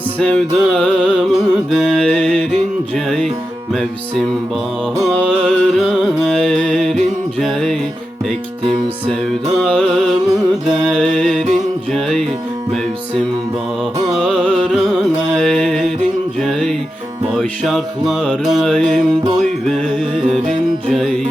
sevdamı derince Mevsim bahara erince. Ektim sevdamı derince Mevsim bahara erince. Başaklarım boy verince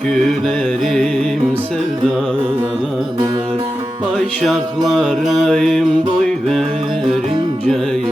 Türkülerim sevdalanır Başaklarım boy verince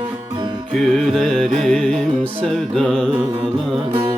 Türkülerim sevdalanır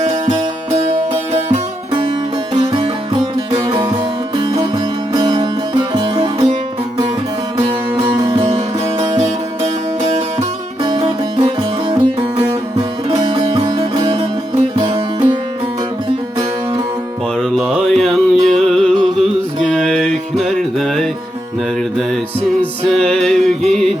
Neredesin sevgili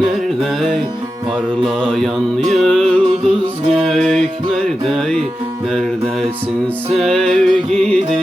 nerede? Parlayan yıldız göklerde Neredesin sevgili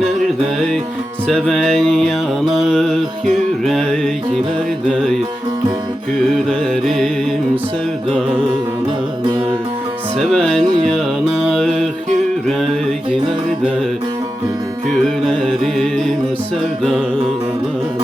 nerede? Seven yanık yüreklerde Türkülerim sevdalanır. Seven yanık yüreklerde Türkülerim sevdalanır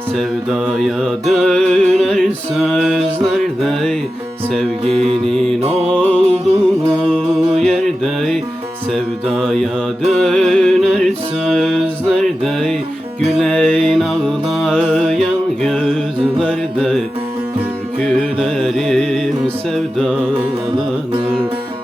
Sevdaya döner sözlerde Sevginin olduğu yerde. Sevdaya döner sözlerde Güleyn ağlayan gözlerde. Türkülerim sevdalanır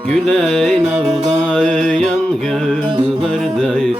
Güleyn ağlayan gözlerde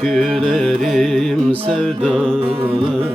Türkülerim sevdalanır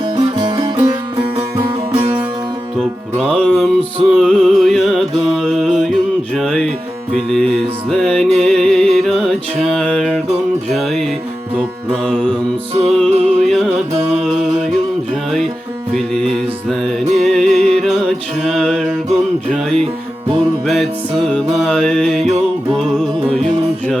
doyunca Filizlenir açar goncay. Toprağım suya doyunca Filizlenir açar goncay. Gurbet sılay yol boyunca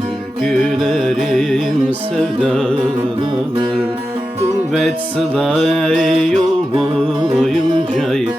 Türkülerim sevdalanır. Gurbet sılay yol boyunca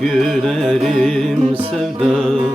Türkülerim sevdalanır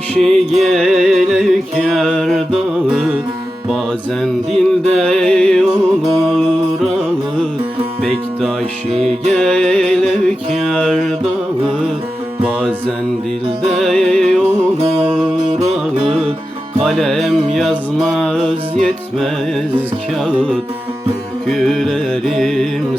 Bektaşi gelevkar dağı Bazen dilde olur ağıt Bektaşi gelevkar dağı Bazen dilde olur ağıt Kalem yazmaz yetmez kağıt Türkülerim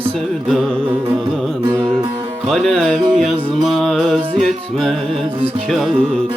sevdalanır. Kalem yazmaz yetmez kağıt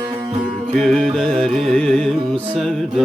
Türkülerim sevdalanır